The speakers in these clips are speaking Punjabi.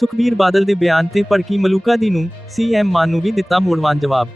ਸੁਖਬੀਰ ਬਾਦਲ ਦੇ ਬਿਆਨ ਤੇ ਭੜਕੀ ਮਲੂਕਾ ਦੀ ਨੂੰ ਸੀਐਮ ਮਾਨ ਨੂੰ ਵੀ ਦਿੱਤਾ ਮੋੜਵਾਨ ਜਵਾਬ।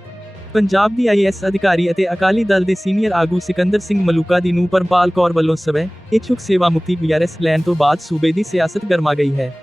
ਪੰਜਾਬ ਦੀ ਆਈਐਸ ਅਧਿਕਾਰੀ ਅਤੇ ਅਕਾਲੀ ਦਲ ਦੇ ਸੀਨੀਅਰ ਆਗੂ ਸਿਕੰਦਰ ਸਿੰਘ ਮਲੂਕਾ ਦੀ ਨੂੰ ਪਰਪਾਲ ਕੌਰ ਵੱਲੋਂ ਸਵੈ ਇਛੁਕ ਸੇਵਾ ਮੁਕਤੀ ਵੀਆਰਐਸ ਲੈਣ ਤੋਂ ਬਾਅਦ ਸੂਬੇ ਦੀ ਸਿਆਸਤ ਗਰਮਾ ਗਈ ਹੈ।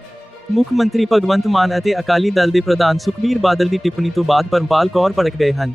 ਮੁੱਖ ਮੰਤਰੀ ਭਗਵੰਤ ਮਾਨ ਅਤੇ ਅਕਾਲੀ ਦਲ ਦੇ ਪ੍ਰਧਾਨ ਸੁਖਬੀਰ ਬਾਦਲ ਦੀ ਟਿੱਪਣੀ ਤੋਂ ਬਾਅਦ ਪਰਮਪਾਲ ਕੌਰ ਭੜਕ ਗਏ ਹਨ।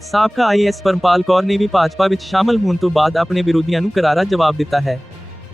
ਸਾਬਕਾ ਆਈਐਸ ਪਰਮਪਾਲ ਕੌਰ ਨੇ ਵੀ ਭਾਜਪਾ ਵਿੱਚ ਸ਼ਾਮਲ ਹੋਣ ਤੋਂ ਬਾਅਦ ਆਪਣੇ ਵਿਰੋਧੀਆਂ ਨੂੰ ਕਰਾਰਾ ਜਵਾਬ ਦਿੱਤਾ ਹੈ।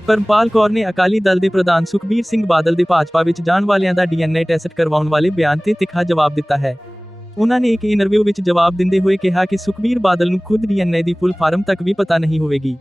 ਪਰਮਪਾਲ ਕੌਰ ਨੇ ਅਕਾਲੀ ਦਲ ਦੇ ਪ੍ਰਧਾਨ ਸੁਖਬੀਰ ਸਿੰਘ ਬਾਦਲ ਦੇ ਭਾਜਪਾ ਵਿੱਚ ਜਾਣ ਵਾਲਿਆਂ ਦਾ ਡੀਐਨਏ ਟੈਸਟ ਕਰਵਾਉਣ ਵਾਲੇ ਬਿਆਨ ਤੇ ਤਿੱਖਾ ਜਵਾਬ ਦਿੱਤਾ ਹੈ। ਉਹਨਾਂ ਨੇ ਇੱਕ ਇੰਟਰਵਿਊ ਵਿੱਚ ਜਵਾਬ ਦਿੰਦੇ ਹੋਏ ਕਿਹਾ ਕਿ ਸੁਖਬੀਰ ਬਾਦਲ ਨੂੰ ਖੁਦ ਡੀਐਨਏ ਦੀ ਫੁੱਲ ਫਾਰਮ ਤੱਕ ਵੀ ਪਤਾ ਨਹੀਂ ਹੋਵੇਗੀ।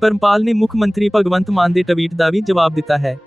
ਪਰਮਪਾਲ ਨੇ ਮੁੱਖ ਮੰਤਰੀ ਭਗਵੰਤ ਮਾਨ ਦੇ ਟਵੀਟ ਦਾ ਵੀ ਜਵਾਬ ਦਿੱਤਾ ਹੈ।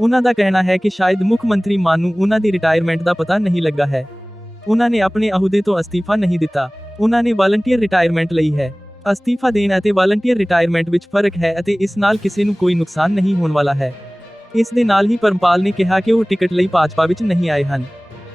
ਉਹਨਾਂ ਦਾ ਕਹਿਣਾ ਹੈ ਕਿ ਸ਼ਾਇਦ ਮੁੱਖ ਮੰਤਰੀ ਮਾਨ ਨੂੰ ਉਹਨਾਂ ਦੀ ਰਿਟਾਇਰਮੈਂਟ ਦਾ ਪਤਾ ਨਹੀਂ ਲੱਗਾ ਹੈ। ਉਹਨਾਂ ਨੇ ਆਪਣੇ ਅਹੁਦੇ ਤੋਂ ਅਸਤੀਫਾ ਨਹੀਂ ਦਿੱਤਾ। ਉਹਨਾਂ ਨੇ ਵਾਲੰਟੀਅਰ ਰਿਟਾਇਰਮੈਂਟ ਲਈ ਹੈ। ਅਸਤੀਫਾ ਦੇਣ ਅਤੇ ਵਾਲੰਟੀਅਰ ਰਿਟਾਇਰਮੈਂਟ ਵਿੱਚ ਫ਼ਰਕ ਹੈ ਅਤੇ ਇਸ ਨਾਲ ਕਿਸੇ ਨੂੰ ਕੋਈ ਨੁਕਸਾਨ ਨਹੀਂ ਹੋਣ ਵਾਲਾ ਹੈ। ਇਸ ਦੇ ਨਾਲ ਹੀ ਪਰਮਪਾਲ ਨੇ ਕਿਹਾ ਕਿ ਉਹ ਟਿਕਟ ਲਈ ਭਾਜਪਾ ਵਿੱਚ ਨਹੀਂ ਆਏ ਹਨ।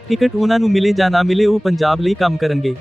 ਟਿਕਟ ਉਹਨਾਂ ਨੂੰ ਮਿਲੇ ਜਾਂ ਨਾ ਮਿਲੇ ਉਹ ਪੰਜਾਬ ਲਈ ਕੰਮ ਕਰਨਗੇ।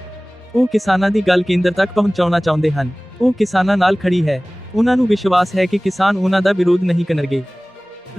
ਉਹ ਕਿਸਾਨਾਂ ਦੀ ਗੱਲ ਕੇਂਦਰ ਤੱਕ ਪਹੁੰਚਾਉਣਾ ਚਾਹੁੰਦੇ ਹਨ। ਉਹ ਕਿਸਾਨਾਂ ਨਾਲ ਖੜੀ ਹੈ। ਉਹਨਾਂ ਨੂੰ ਵਿਸ਼ਵਾਸ ਹੈ ਕਿ ਕਿਸਾਨ ਉਹਨਾਂ ਦਾ ਵਿਰੋਧ ਨਹੀਂ ਕਰਨਗੇ।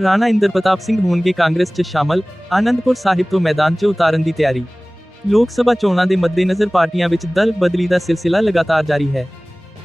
ਰਾਣਾ ਇੰਦਰ ਪ੍ਰਤਾਪ ਸਿੰਘ ਹੋਣਗੇ ਕਾਂਗਰਸ 'ਚ ਸ਼ਾਮਲ, ਆਨੰਦਪੁਰ ਸਾਹਿਬ ਤੋਂ ਮੈਦਾਨ 'ਚ ਉਤਾਰਨ ਦੀ ਤਿਆਰੀ। ਲੋਕ ਸਭਾ ਚੋਣਾਂ ਦੇ ਮੱਦੇਨਜ਼ਰ ਪਾਰਟੀਆਂ ਵਿੱਚ ਦਲ ਬਦਲੀ ਦਾ ਸਿਲਸਿਲਾ ਲਗਾਤਾਰ ਜਾਰੀ ਹੈ।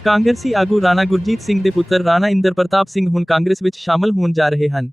ਕਾਂਗਰਸੀ ਆਗੂ ਰਾਣਾ ਗੁਰਜੀਤ ਸਿੰਘ ਦੇ ਪੁੱਤਰ ਰਾਣਾ ਇੰਦਰ ਪ੍ਰਤਾਪ ਸਿੰਘ ਹੁਣ ਕਾਂਗਰਸ ਵਿੱਚ ਸ਼ਾਮਲ ਹੋਣ ਜਾ ਰਹੇ ਹਨ।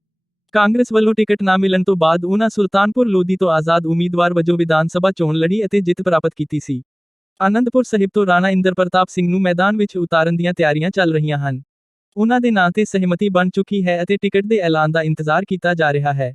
ਕਾਂਗਰਸ ਵੱਲੋਂ ਟਿਕਟ ਨਾ ਮਿਲਣ ਤੋਂ ਬਾਅਦ ਉਹਨਾਂ ਸੁਲਤਾਨਪੁਰ ਲੋਧੀ ਤੋਂ ਆਜ਼ਾਦ ਉਮੀਦਵਾਰ ਵਜੋਂ ਵਿਧਾਨ ਸਭਾ ਚੋਣ ਲੜੀ ਅਤੇ ਜਿੱਤ ਪ੍ਰਾਪਤ ਕੀਤੀ ਸੀ। ਆਨੰਦਪੁਰ ਸਾਹਿਬ ਤੋਂ ਰਾਣਾ ਇੰਦਰ ਪ੍ਰਤਾਪ ਸਿੰਘ ਨੂੰ ਮੈਦਾਨ ਵਿੱਚ ਉਤਾਰਨ ਦੀਆਂ ਤਿਆਰੀਆਂ ਚੱਲ ਰਹੀਆਂ ਹਨ। ਉਹਨਾਂ ਦੇ ਨਾਂ ਤੇ ਸਹਿਮਤੀ ਬਣ ਚੁੱਕੀ ਹੈ ਅਤੇ ਟਿਕਟ ਦੇ ਐਲਾਨ ਦਾ ਇੰਤਜ਼ਾਰ ਕੀਤਾ ਜਾ ਰਿਹਾ ਹੈ।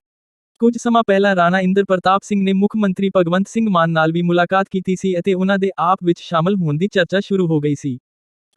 ਕੁਝ ਸਮਾਂ ਪਹਿਲਾਂ ਰਾਣਾ ਇੰਦਰ ਪ੍ਰਤਾਪ ਸਿੰਘ ਨੇ ਮੁੱਖ ਮੰਤਰੀ ਭਗਵੰਤ ਸਿੰਘ ਮਾਨ ਨਾਲ ਵੀ ਮੁਲਾਕਾਤ ਕੀਤੀ ਸੀ ਅਤੇ ਉਹਨਾਂ ਦੇ ਆਪ ਵਿੱਚ ਸ਼ਾਮਲ ਹੋਣ ਦੀ ਚਰਚਾ ਸ਼ੁਰੂ ਹੋ ਗਈ ਸੀ।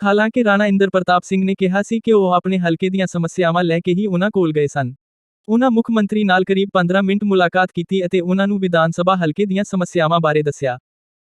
ਹਾਲਾਂਕਿ ਰਾਣਾ ਇੰਦਰ ਪ੍ਰਤਾਪ ਸਿੰਘ ਨੇ ਕਿਹਾ ਸੀ ਕਿ ਉਹ ਆਪਣੇ ਹਲਕੇ ਦੀਆਂ ਸਮੱਸਿਆਵਾਂ ਲੈ ਕੇ ਹੀ ਉਹਨਾਂ ਕੋਲ ਗਏ ਸਨ। ਉਹਨਾਂ ਮੁੱਖ ਮੰਤਰੀ ਨਾਲ ਕਰੀਬ 15 ਮਿੰਟ ਮੁਲਾਕਾਤ ਕੀਤੀ ਅਤੇ ਉਹਨਾਂ ਨੂੰ ਵਿਧਾਨ ਸਭਾ ਹਲਕੇ ਦੀਆਂ ਸਮੱਸਿਆਵਾਂ ਬਾਰੇ ਦੱਸਿਆ।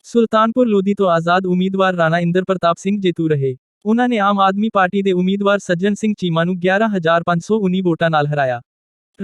ਸੁਲਤਾਨਪੁਰ ਲੋਧੀ ਤੋਂ ਆਜ਼ਾਦ ਉਮੀਦਵਾਰ ਰਾਣਾ ਇੰਦਰ ਪ੍ਰਤਾਪ ਸਿੰਘ ਜੇਤੂ ਰਹੇ। ਉਹਨਾਂ ਨੇ ਆਮ ਆਦਮੀ ਪਾਰਟੀ ਦੇ ਉਮੀਦਵਾਰ ਸੱਜਣ ਸਿੰਘ ਚੀਮਾ ਨੂੰ 11519 ਵੋਟਾਂ ਨਾਲ ਹਰਾਇਆ।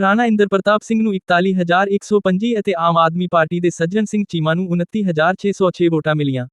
ਰਾਣਾ ਇੰਦਰ ਪ੍ਰਤਾਪ ਸਿੰਘ ਨੂੰ 41125 ਅਤੇ ਆਮ ਆਦਮੀ ਪਾਰਟੀ ਦੇ ਸੱਜਣ ਸਿੰਘ ਚੀਮਾ ਨੂੰ 29606 ਵੋਟਾਂ ਮਿਲੀਆਂ।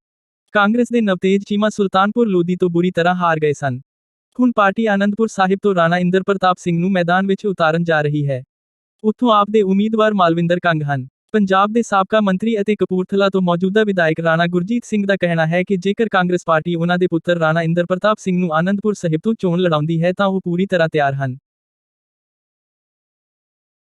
ਕਾਂਗਰਸ ਦੇ ਨਵਤੇਜ ਚੀਮਾ ਸੁਲਤਾਨਪੁਰ ਲੋਧੀ ਤੋਂ ਬੁਰੀ ਤਰ੍ਹਾਂ ਹਾਰ ਗਏ ਸਨ। ਹੁਣ ਪਾਰਟੀ ਆਨੰਦਪੁਰ ਸਾਹਿਬ ਤੋਂ ਰਾਣਾ ਇੰਦਰ ਪ੍ਰਤਾਪ ਸਿੰਘ ਨੂੰ ਮੈਦਾਨ ਵਿੱਚ ਉਤਾਰਨ ਜਾ ਰਹੀ ਹੈ। ਉੱਥੋਂ ਆਪ ਦੇ ਉਮੀਦਵਾਰ ਮਾਲਵਿੰਦਰ ਕੰਗ ਹਨ। ਪੰਜਾਬ ਦੇ ਸਾਬਕਾ ਮੰਤਰੀ ਅਤੇ ਕਪੂਰਥਲਾ ਤੋਂ ਮੌਜੂਦਾ ਵਿਧਾਇਕ ਰਾਣਾ ਗੁਰਜੀਤ ਸਿੰਘ ਦਾ ਕਹਿਣਾ ਹੈ ਕਿ ਜੇਕਰ ਕਾਂਗਰਸ ਪਾਰਟੀ ਉਹਨਾਂ ਦੇ ਪੁੱਤਰ ਰਾਣਾ ਇੰਦਰ ਪ੍ਰਤਾਪ ਸਿੰਘ ਨੂੰ ਆਨੰਦਪੁਰ ਸਾਹਿਬ ਤੋਂ ਚੋਣ ਲੜਾਉਂਦੀ ਹੈ ਤਾਂ ਉਹ ਪੂਰੀ ਤਰ੍ਹਾਂ ਤਿਆਰ ਹਨ।